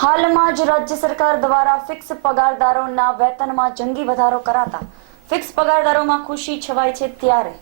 હાલમાં જ રાજ્ય સરકાર દ્વારા ફિક્સ પગારદારોના વેતનમાં જંગી વધારો કરાતા. ફિક્સ પગારદારોમાં ખુશી છવાય છે ત્યારે.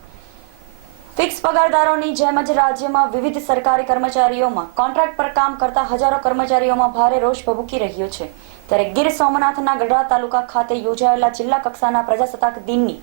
ફિક્સ પગારદારોની જેમ જ રાજ્યમાં વિવિધ સરકારી કર્મચારીઓમાં કોન્ટ્રાક્ટ પર કામ કરતા હજારો કર્મચારીઓમાં ભારે રોષ ભભૂકી રહ્યો છે. ત્યારે ગીર સોમનાથના ગઢડા તાલુકા ખાતે યોજાયેલા જિલ્લા કક્ષાના પ્રજાસત્તાક દિનની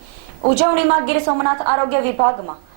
ઉજવણીમાં ગીર સોમનાથ આરોગ્ય વિભાગમાં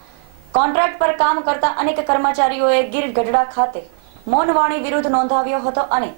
કોન્ટ્રાક્ટ પર કામ કરતા અનેક કર્મચારીઓએ ગીર ગઢડા ખાતે મૌનવાણી વિરુદ્ધ નોંધાવ્યો હતો અને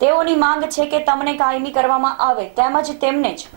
તેઓની માંગ છે કે તમને કાયમી કરવામાં આવે, તેમજ તેમને જ.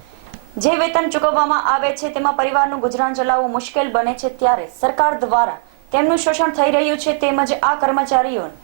જે વેતન ચૂકવવામાં આવે છે, તેમાં પરિવારનું ગુજરાન ચલાવવું મુશ્કેલ બને છે ત્યારે સરકાર દ્વારા તેમનું શોષણ થઈ રહ્યું છે, તેમજ આ કર્મચારીઓને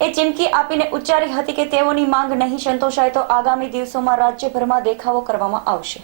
એ ચીમકી આપીને ઉચ્ચારી હતી કે તેઓની માંગ નહીં સંતોષાય તો આગામી દિવસોમાં રાજ્યભરમાં દેખાવો કરવામાં આવશે.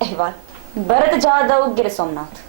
અહેવાલ, ભરત જાદવ, ગીર સોમનાથ.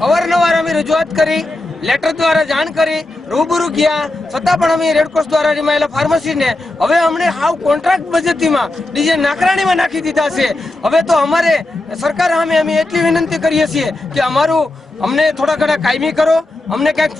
અવારનવાર અમે રજૂઆત કરી લેટર દ્વારા જાણ કરી રૂબરૂ ગયા. છતાં પણ અમે રેડક્રોસ દ્વારા નિમાયેલા ફાર્મસીને હવે અમને હાવ કોન્ટ્રાક્ટ પદ્ધતિમાં ડીજે નાકરાણીમાં નાખી દીધા છે. હવે તો અમારે સરકાર સામે અમે એટલી વિનંતી કરીએ છીએ કે અમારું અમને થોડા ઘણા કાયમી કરો, અમને કંઈક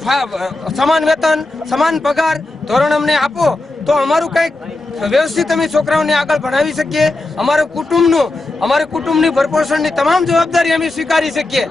સમાન વેતન, સમાન પગાર ધોરણ અમને આપો. તો અમારું કંઈક વ્યવસ્થિત અમે છોકરાઓને આગળ ભણાવી શકીએ. અમારું કુટુંબનું, અમારા કુટુંબની ભરપોષણની તમામ જવાબદારી અમે સ્વીકારી શકીએ.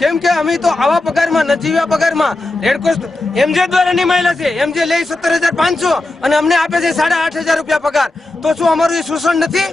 કેમ કે અમે તો આવા પગારમાં, નજીવા પગારમાં રેડક્રોસ એમજે દ્વારા મહિલા છે. એમજે લે સત્તર હજાર પાંચસો અને અમને આપે છે સાડા આઠ હજાર રૂપિયા પગાર. તો શું અમારું એ શોષણ નથી?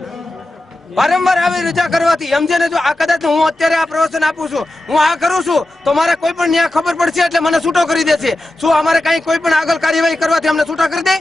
વારંવાર આવી રજા કરવાથી એમજે ને જો આ કદાચ હું અત્યારે આ પ્રવચન આપું છું, હું આ કરું છું, તો મારે કોઈ પણ ન્યાય ખબર પડશે એટલે મને છૂટો કરી દેશે. શું અમારે કઈ કોઈ પણ આગળ કાર્યવાહી કરવાથી અમને છૂટા કરી દે?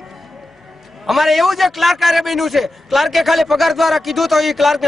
અમારે એવું છે ક્લાર્ક કાર્ય બન્યું છે. ક્લાર્કે ખાલી પગાર દ્વારા કીધું તો એ ક્લાર્ક